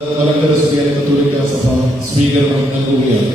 മലങ്കര സുറിയാൻ കത്തോലിക്ക സഭ സ്വീകരണം നൽകുകയാണ്.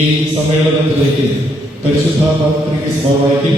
ഈ സമ്മേളനത്തിലേക്ക് പരിശുദ്ധ പാത്രിക സഭയ്ക്കും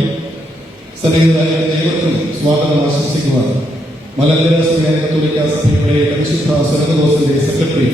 സന്നിഹിതരായ ദൈവത്തിനും സ്വാഗതം ആശംസിക്കുവാൻ മലങ്കര സുറിയാൻ കത്തോലിക്ക സഭയുടെ പരിശുദ്ധ സ്വരകദോസിന്റെ സെക്രട്ടറി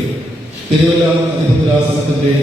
തിരുവല്ല അധിപതിരാസനത്തിന്റെ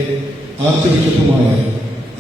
ആർച്ച് ബിഷപ്പുമായ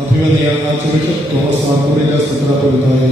അഭിമന്യ ആർച്ച് ബിഷപ്പ് തോമസ് മാർക്കോറിയ സുബ്രാപുരത്തായി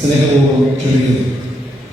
സ്നേഹപൂർവം ക്ഷണിക്കുന്നു.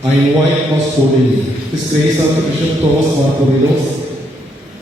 I invite most cordially His Grace Archbishop Thomas Markorilos,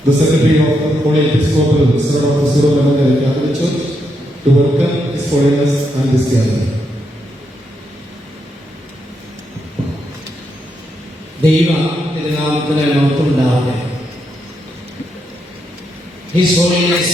the Secretary of the Holy Episcopal Synod of the Syro-Lebanon Catholic Church, to welcome His Holiness and this gathering. ദൈവ തിരുനാമത്തിന് മഹത്വമുണ്ടാകട്ടെ His Holiness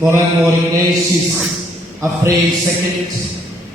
Moran Ignatius Afraid II,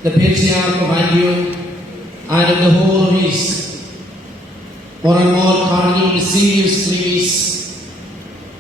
the Patriarch of Antioch, and of the whole East, Moran More Cardinal Basilius Clevis,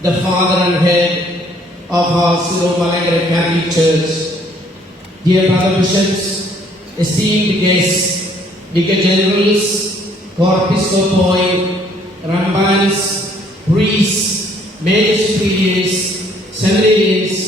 the father and head of our Syro-Malankara Catholic Church, dear brother bishops, esteemed guests, vicar generals, corpiscopoi, rambans, priests, major superiors, seminarians,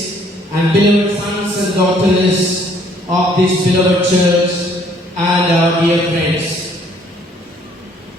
and beloved sons and daughters of this beloved church and our dear friends.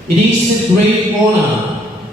It is a great honor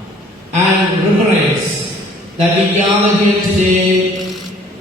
and reverence that we gather here today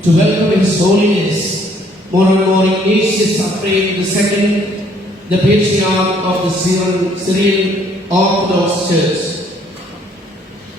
to welcome His Holiness, more and more Ignatius Afraid II, the Patriarch of the Syrian, Orthodox Church.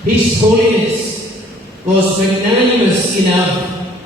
His Holiness was magnanimous enough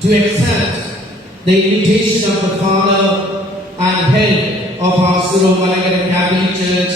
to accept the invitation of the Father Syro Malankara Catholic Church,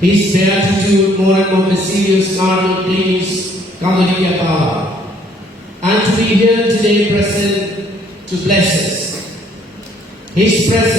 His Beatitude more and more Basilius Cardinal Clevis Catholic Papa, and to be here today present to bless us. His presence